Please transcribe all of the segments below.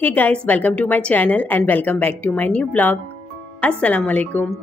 Hey guys, welcome to my channel and welcome back to my new blog. Assalamualaikum.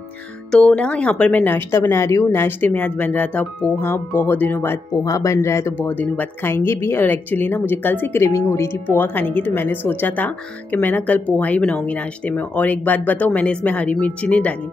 तो ना यहाँ पर मैं नाश्ता बना रही हूँ। नाश्ते में आज बन रहा था पोहा। बहुत दिनों बाद पोहा बन रहा है तो बहुत दिनों बाद खाएँगे भी। और एक्चुअली ना मुझे कल से क्रेविंग हो रही थी पोहा खाने की तो मैंने सोचा था कि मैं ना कल पोहा ही बनाऊँगी नाश्ते में। और एक बात बताऊँ मैंने इसमें हरी मिर्ची नहीं डाली।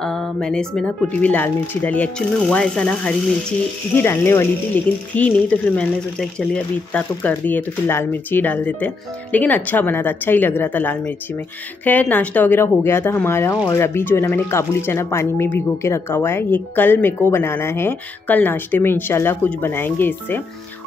आ, मैंने इसमें ना कुटी हुई लाल मिर्ची डाली। एक्चुअल में हुआ ऐसा ना हरी मिर्ची ही डालने वाली थी लेकिन थी नहीं तो फिर मैंने सोचा चलिए अभी इतना तो कर दी है तो फिर लाल मिर्ची ही डाल देते हैं। लेकिन अच्छा बना था अच्छा ही लग रहा था लाल मिर्ची में। खैर नाश्ता वगैरह हो गया था हमारा और अभी जो है ना मैंने काबुली चना पानी में भिगो के रखा हुआ है। ये कल मेरे को बनाना है। कल नाश्ते में इंशाल्लाह कुछ बनाएँगे इससे।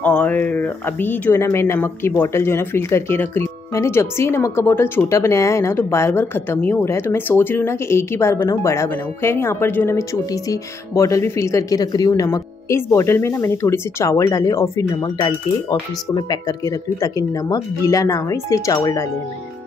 और अभी जो है ना, मैं नमक की बोतल जो है ना फिल करके रख रही हूँ। मैंने जब से ये नमक का बोतल छोटा बनाया है ना तो बार बार ख़त्म ही हो रहा है। तो मैं सोच रही हूँ ना कि एक ही बार बनाऊँ, बड़ा बनाऊँ। खैर, यहाँ पर जो है ना, मैं छोटी सी बॉटल भी फिल करके रख रही हूँ नमक। इस बॉटल में ना, मैंने थोड़ी से चावल डाले और फिर नमक डाल के और फिर इसको मैं पैक करके रख रही हूँ, ताकि नमक गीला ना हो, इसलिए चावल डाले हैं मैंने।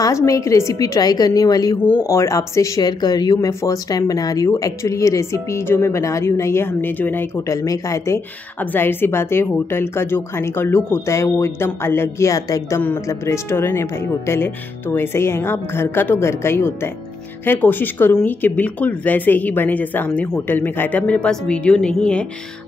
आज मैं एक रेसिपी ट्राई करने वाली हूँ और आपसे शेयर कर रही हूँ। मैं फ़र्स्ट टाइम बना रही हूँ। एक्चुअली ये रेसिपी जो मैं बना रही हूँ ना, ये हमने जो है ना एक होटल में खाए थे। अब ज़ाहिर सी बात है होटल का जो खाने का लुक होता है, वो एकदम अलग ही आता है। एकदम मतलब रेस्टोरेंट है भाई होटल है तो वैसे ही आएगा। अब घर का तो घर का ही होता है। खैर, कोशिश करूँगी कि बिल्कुल वैसे ही बने जैसा हमने होटल में खाया था। मेरे पास वीडियो नहीं है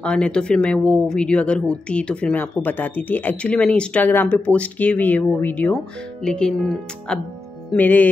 नहीं तो फिर मैं वो वीडियो अगर होती तो फिर मैं आपको बताती थी। एक्चुअली मैंने इंस्टाग्राम पर पोस्ट किए हुई है वो वीडियो, लेकिन अब मेरे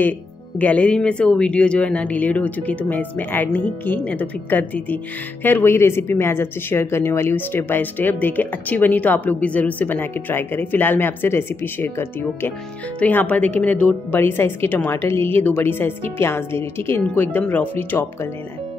गैलरी में से वो वीडियो जो है ना डिलीट हो चुकी तो मैं इसमें ऐड नहीं की नहीं तो फिर करती थी। खैर, वही रेसिपी मैं आज आपसे शेयर करने वाली हूँ स्टेप बाय स्टेप देखे अच्छी बनी तो आप लोग भी ज़रूर से बना के ट्राई करें। फ़िलहाल मैं आपसे रेसिपी शेयर करती हूँ ओके तो यहाँ पर देखिए, मैंने दो बड़ी साइज़ के टमाटर ले लिए, दो बड़ी साइज़ की प्याज ले ली, ठीक है? इनको एकदम रफली चॉप कर लेना है।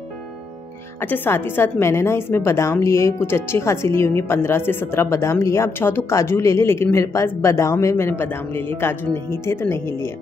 अच्छा साथ ही साथ मैंने ना इसमें बादाम लिए, कुछ अच्छे खासे लिए होंगे, पंद्रह से सत्रह बादाम लिए। आप चाहो तो काजू ले ले, लेकिन मेरे पास बादाम है, मैंने बादाम ले लिए, काजू नहीं थे तो नहीं लिए।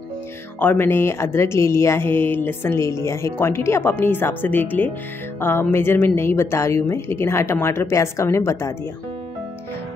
और मैंने अदरक ले लिया है, लहसन ले लिया है। क्वांटिटी आप अपने हिसाब से देख ले। मेज़रमेंट नहीं बता रही हूँ मैं, लेकिन हाँ टमाटर प्याज का मैंने बता दिया।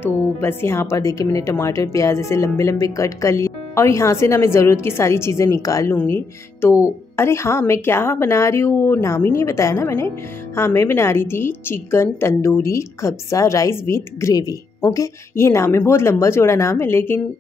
तो बस यहाँ पर देखिए, मैंने टमाटर, प्याज ऐसे लंबे लंबे कट कर लिए। और यहाँ से ना मैं ज़रूरत की सारी चीज़ें निकाल लूँगी। तो अरे हाँ मैं क्या बना रही हूँ? नाम ही नहीं बताया ना मैंने। हाँ मैं बना रही थी चिकन, तंदूरी, खबसा, राइस विथ ग्रेवी। ओके? ये नाम है, बहुत लंबा चौड़ा नाम है, लेकिन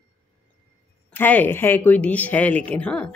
है है कोई डिश है लेकिन हाँ।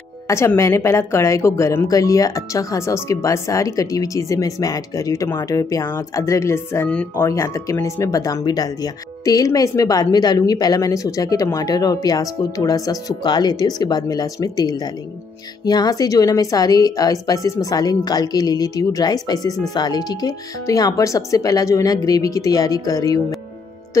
अच्छा मैंने पहला कढ़ाई को गर्म कर लिया अच्छा खासा, उसके बाद सारी कटी हुई चीज़ें मैं इसमें ऐड कर रही हूँ, टमाटर, प्याज, अदरक, लहसन और यहाँ तक कि मैंने इसमें बादाम भी डाल दिया। तेल मैं इसमें बाद में डालूँगी, पहला मैंने सोचा कि टमाटर और प्याज को थोड़ा सा सुखा लेते हैं, उसके बाद में लास्ट में तेल डालेंगे। यहाँ से जो है ना, मैं सारे स्पाइसेस मसाले निकाल के ले लेती हूँ ड्राई स्पाइसेस मसाले, ठीक है? तो यहाँ पर सबसे पहला जो है ना ग्रेवी की तैयारी कर रही हूँ मैं। तो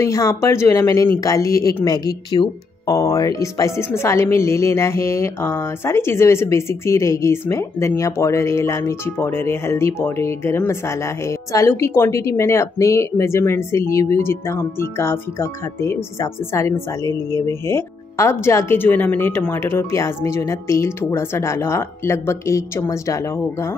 यहाँ पर जो है ना, मैंने निकाल एक मैगी क्यूब और स्पाइसिस मसाले में ले लेना है। आ, सारी चीज़ें वैसे बेसिक ही रहेगी इसमें। धनिया पाउडर है लाल मिर्ची पाउडर है हल्दी पाउडर है गरम मसाला है। मसालों की क्वांटिटी मैंने अपने मेज़रमेंट से लिए हुई जितना हम तीखा फीका खाते उस हिसाब से सारे मसाले लिए हुए हैं। अब जाके जो है ना मैंने टमाटर और प्याज में जो है ना तेल थोड़ा सा डाला लगभग एक चम्मच डाला होगा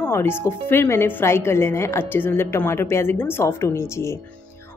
और इसको फिर मैंने फ्राई कर लेना है अच्छे से मतलब टमाटर प्याज एकदम सॉफ्ट होनी चाहिए।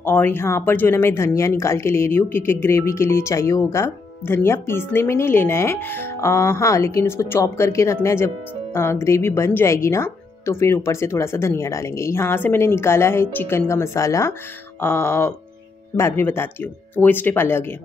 और यहाँ पर जो है ना मैं धनिया निकाल के ले रही हूँ क्योंकि ग्रेवी के लिए चाहिए होगा। धनिया पीसने में नहीं लेना है। आ, हाँ लेकिन उसको चॉप करके रखना है। जब आ, ग्रेवी बन जाएगी ना तो फिर ऊपर से थोड़ा सा धनिया डालेंगे। यहाँ से मैंने निकाला है चिकन का मसाला। आ, बाद में बताती हूँ। वो स्टेप अलग है।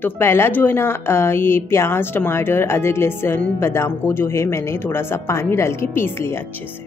तो पहला जो है ना ये प्याज टमाटर अदरक लहसुन बादाम को जो है मैंने थोड़ा सा पानी डाल के पीस लिया अच्छे से।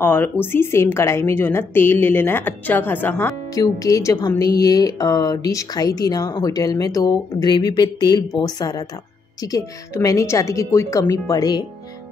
और उसी सेम कढ़ाई में जो है ना तेल ले लेना है अच्छा खासा हाँ। क्योंकि जब हमने ये डिश खाई थी ना होटल में तो ग्रेवी पे तेल बहुत सारा था, ठीक है? तो मैं नहीं चाहती कि कोई कमी पड़े।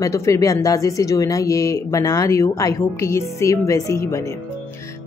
मैं तो फिर भी अंदाजे से जो है ना ये बना रही हूँ। आई होप कि ये सेम वैसे ही बने।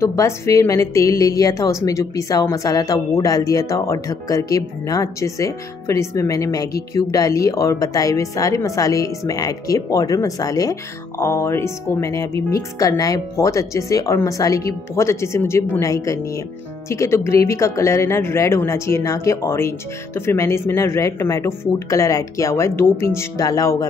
तो बस फिर मैंने तेल ले लिया था, उसमें जो पिसा हुआ मसाला था वो डाल दिया था और ढक करके भुना अच्छे से। फिर इसमें मैंने मैगी क्यूब डाली और बताए हुए सारे मसाले इसमें ऐड किए, पाउडर मसाले। और इसको मैंने अभी मिक्स करना है बहुत अच्छे से और मसाले की बहुत अच्छे से मुझे भुनाई करनी है। ठीक है तो ग्रेवी का कलर है ना रेड होना चाहिए, ना कि ऑरेंज। तो फिर मैंने इसमें ना red tomato food colour add किया हुआ है, दो पिंच डाला होगा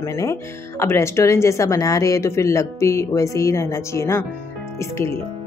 मैंने। अब रेस्टोरेंट जैसा बना रहे हैं तो फिर लग भी वैसे ही रहना चाहिए ना इसके लिए।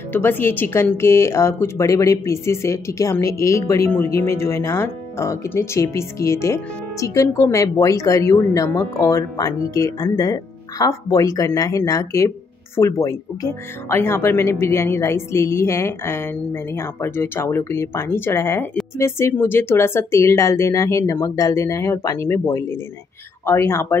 तो बस ये चिकन के आ, कुछ बड़े बड़े पीसेस है ठीक है? हमने एक बड़ी मुर्गी में जो है ना आ, कितने छः पीस किए थे। चिकन को मैं बॉईल कर रही हूँ नमक और पानी के अंदर। हाफ़ बॉईल करना है ना कि फुल बॉईल ओके? और यहाँ पर मैंने बिरयानी राइस ले ली है एंड मैंने यहाँ पर जो चावलों के लिए पानी चढ़ा है। इसमें सिर्फ़ मुझे थोड़ा सा तेल डाल देना है, नमक डाल देना है और पानी में बॉईल ले लेना है। और यहाँ पर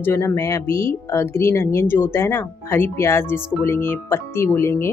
जो है ना, मैं अभी ग्रीन अनियन जो होता है ना, हरी प्याज जिसको बोलेंगे, पत्ती बोलेंगे,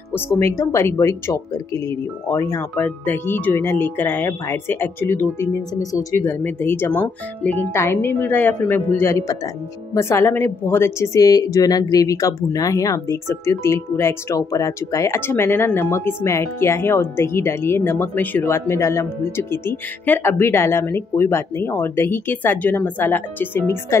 उसको मैं एकदम बारीक बारीक चॉप करके ले रही हूँ। और यहाँ पर दही जो है ना लेकर आया है बाहर से। एक्चुअली दो तीन दिन से मैं सोच रही हूँ घर में दही जमाऊँ, लेकिन टाइम नहीं मिल रहा या फिर मैं भूल जा रही, पता नहीं। मसाला मैंने बहुत अच्छे से जो है ना, ग्रेवी का भुना है, आप देख सकते हो, तेल पूरा एक्स्ट्रा ऊपर आ चुका है। अच्छा मैंने ना नमक इसमें ऐड किया है और दही डाली है। नमक मैं शुरुआत में डालना भूल चुकी थी, खैर अभी डाला मैंने, कोई बात नहीं। और दही के साथ जो है ना मसाला अच्छे से मिक्स कर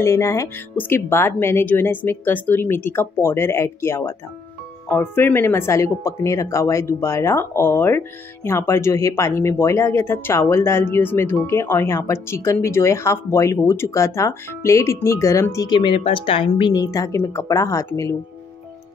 लेना है। उसके बाद मैंने जो है ना इसमें कस्तूरी मेथी का पाउडर ऐड किया हुआ था। और फिर मैंने मसाले को पकने रखा हुआ है दोबारा और यहाँ पर जो है पानी में बॉईल आ गया था। चावल डाल दिए उसमें धो के और यहाँ पर चिकन भी जो है हाफ़ बॉईल हो चुका था। प्लेट इतनी गर्म थी कि मेरे पास टाइम भी नहीं था कि मैं कपड़ा हाथ में लूँ।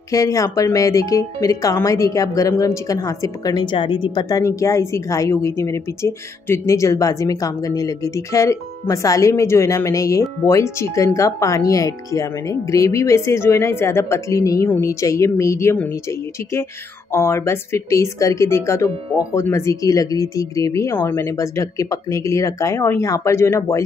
खैर, यहाँ पर मैं देखे, मेरे काम आई देखे, आप गरम गरम चिकन हाथ से पकड़ने जा रही थी, पता नहीं क्या ऐसी घाई हो गई थी मेरे पीछे, जो इतनी जल्दबाजी में काम करने लगी थी। खैर मसाले में जो है ना मैंने ये बॉइल चिकन का पानी ऐड किया मैंने। ग्रेवी वैसे जो है ना ज़्यादा पतली नहीं होनी चाहिए मीडियम होनी चाहिए, ठीक है? और बस फिर टेस्ट करके देखा तो बहुत मज़े की लग रही थी ग्रेवी और मैंने बस ढक के पकने के लिए रखा है। और यहाँ पर जो है ना बॉयल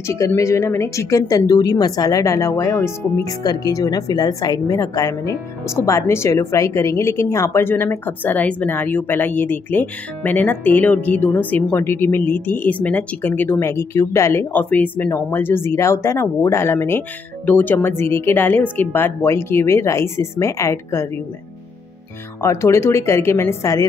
चिकन में जो है ना मैंने चिकन तंदूरी मसाला डाला हुआ है और इसको मिक्स करके जो है ना फ़िलहाल साइड में रखा है मैंने। उसको बाद में चेलो फ्राई करेंगे, लेकिन यहाँ पर जो है ना मैं खबसा राइस बना रही हूँ, पहला ये देख ले। मैंने ना तेल और घी दोनों सेम क्वान्टिटी में ली थी, इसमें ना चिकन के दो मैगी क्यूब डाले और फिर इसमें नॉर्मल जो ज़ीरा होता है ना, वो डाला मैंने। दो चम्मच ज़ीरे के डाले, उसके बाद बॉईल किए हुए राइस इसमें ऐड कर रही हूँ मैं। और थोड़े थोड़े करके मैंने सारे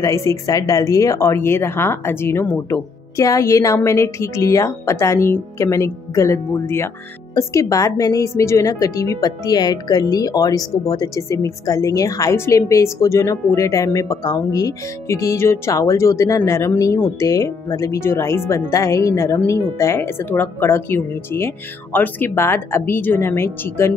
राइस एक साथ डाल दिए और ये रहा अजीनो मोटो क्या ये नाम मैंने ठीक लिया? पता नहीं, क्या मैंने गलत बोल दिया? उसके बाद मैंने इसमें जो है ना कटी हुई पत्ती ऐड कर ली और इसको बहुत अच्छे से मिक्स कर लेंगे। हाई फ्लेम पे इसको जो है ना पूरे टाइम में पकाऊँगी, क्योंकि जो चावल जो होते हैं ना, नरम नहीं होते मतलब ये जो राइस बनता है, ये नरम नहीं होता है, ऐसे थोड़ा कड़क ही होनी चाहिए। और उसके बाद अभी जो है ना मैं चिकन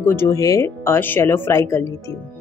को जो है शेलो फ्राई कर लेती हूँ।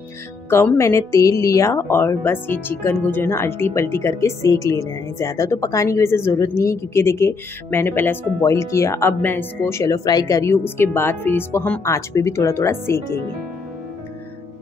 कम मैंने तेल लिया और बस ये चिकन को जो है ना अल्टी पल्टी करके सेक लेना है। ज़्यादा तो पकाने की वजह से ज़रूरत नहीं है, क्योंकि देखिए, मैंने पहले इसको बॉईल किया, अब मैं इसको शेलो फ्राई कर रही हूँ, उसके बाद फिर इसको हम आँच पे भी थोड़ा थोड़ा सेकेंगे।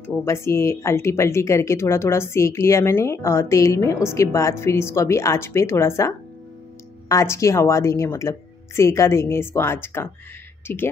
तो बस ये अल्टी पल्टी करके थोड़ा थोड़ा सेक लिया मैंने तेल में, उसके बाद फिर इसको अभी आँच पे थोड़ा सा आँच की हवा देंगे मतलब सेका देंगे इसको आँच का, ठीक है?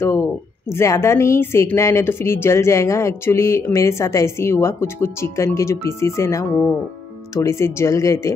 तो ज़्यादा नहीं, सेकना है ना तो फिर ये जल जाएगा। एक्चुअली मेरे साथ ऐसे ही हुआ। कुछ कुछ चिकन के जो पीसीस है ना, वो थोड़े से जल गए थे।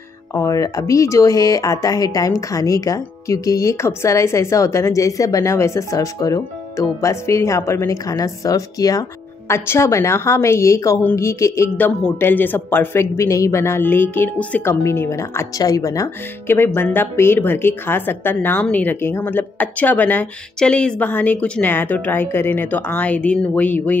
और अभी जो है, आता है टाइम खाने का, क्योंकि ये खपसा राइस ऐसा होता है ना, जैसे बना वैसा सर्व करो। तो बस फिर यहाँ पर मैंने खाना सर्व किया। अच्छा बना। हाँ मैं ये कहूँगी कि एकदम होटल जैसा परफेक्ट भी नहीं बना, लेकिन उससे कम भी नहीं बना। अच्छा ही बना कि भाई बंदा पेट भर के खा सकता, नाम नहीं रखेगा मतलब अच्छा बना है। चले, इस बहाने कुछ नया तो ट्राई करें, नहीं तो आए दिन वही वही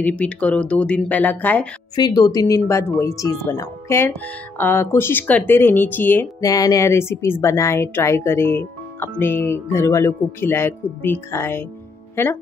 रिपीट करो, दो दिन पहला खाए, फिर दो तीन दिन बाद वही चीज़ बनाओ। खैर कोशिश करते रहनी चाहिए नया नया रेसिपीज़ बनाए ट्राई करें, अपने घर वालों को खिलाए, खुद भी खाए, है ना?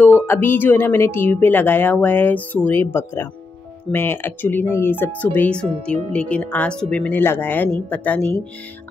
तो अभी जो है ना मैंने टीवी पे लगाया हुआ है सूर्य बकरा। मैं एक्चुअली ना ये सब सुबह ही सुनती हूँ, लेकिन आज सुबह मैंने लगाया नहीं, पता नहीं,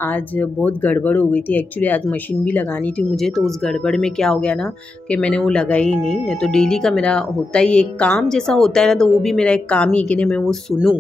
आज बहुत गड़बड़ हो गई थी। एक्चुअली आज मशीन भी लगानी थी मुझे तो उस गड़बड़ में क्या हो गया ना कि मैंने वो लगाई ही नहीं। नहीं तो डेली का मेरा होता ही एक काम जैसा होता है ना तो वो भी मेरा एक काम ही कि नहीं मैं वो सुनूँ।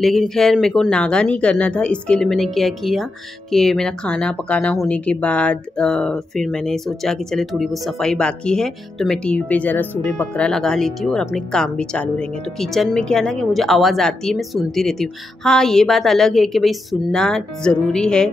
लेकिन खैर मेरे को नागा नहीं करना था, इसके लिए मैंने क्या किया कि मेरा खाना पकाना होने के बाद फिर मैंने सोचा कि चले थोड़ी बहुत सफ़ाई बाकी है तो मैं टी वी ज़रा सूर्य बकरा लगा लेती हूँ और अपने काम भी चालू रहेंगे। तो किचन में क्या ना कि मुझे आवाज़ आती है मैं सुनती रहती हूँ। हाँ ये बात अलग है कि भाई सुनना ज़रूरी है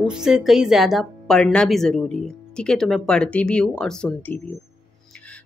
उससे कई ज़्यादा पढ़ना भी ज़रूरी है। ठीक है तो मैं पढ़ती भी हूँ और सुनती भी हूँ।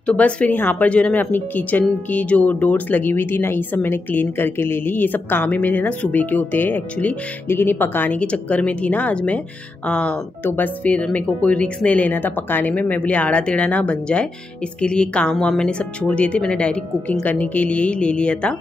तो बस फिर यहाँ पर जो है ना मैं अपनी किचन की जो डोर्स लगी हुई थी ना ये सब मैंने क्लीन करके ले ली। ये सब काम है मेरे ना सुबह के होते हैं एक्चुअली लेकिन ये पकाने के चक्कर में थी ना आज मैं। आ, तो बस फिर मेरे को कोई रिक्स नहीं लेना था पकाने में। मैं बोली आड़ा टेढ़ा ना बन जाए। इसके लिए काम वाम मैंने सब छोड़ दिए थे। मैंने डायरेक्ट कुकिंग करने के लिए ही ले लिया था।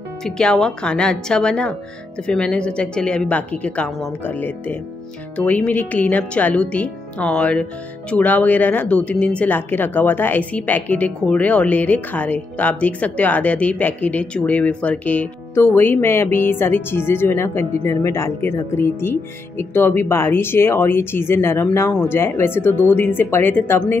फिर क्या हुआ? खाना अच्छा बना। तो फिर मैंने सोचा, चलिए अभी बाकी के काम वाम कर लेते हैं। तो वही मेरी क्लीन अप चालू थी और चूड़ा वगैरह ना दो तीन दिन से ला के रखा हुआ था। ऐसे ही पैकेट खोल रहे और ले रहे, खा रहे। तो आप देख सकते हो आधे आधे ही पैकेट है चूड़े, वेफर के। तो वही मैं अभी सारी चीज़ें जो है ना कंटेनर में डाल के रख रही थी। एक तो अभी बारिश है और ये चीज़ें नरम ना हो जाए। वैसे तो दो दिन से पड़े थे, तब नहीं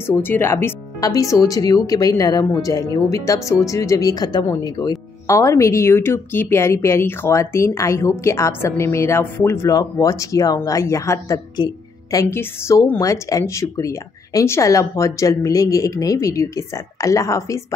सोच अभी अभी सोच रही हूँ कि भाई नरम हो जाएँगे। वो भी तब सोच रही हूँ जब ये ख़त्म होने को। और मेरी यूट्यूब की प्यारी प्यारी ख़वातीन आई होप कि आप सबने मेरा फुल व्लॉग वॉच किया होगा यहाँ तक के। Thank you so much and शुक्रिया। इन बहुत जल्द मिलेंगे एक नई वीडियो के साथ। अल्लाह हाफिज़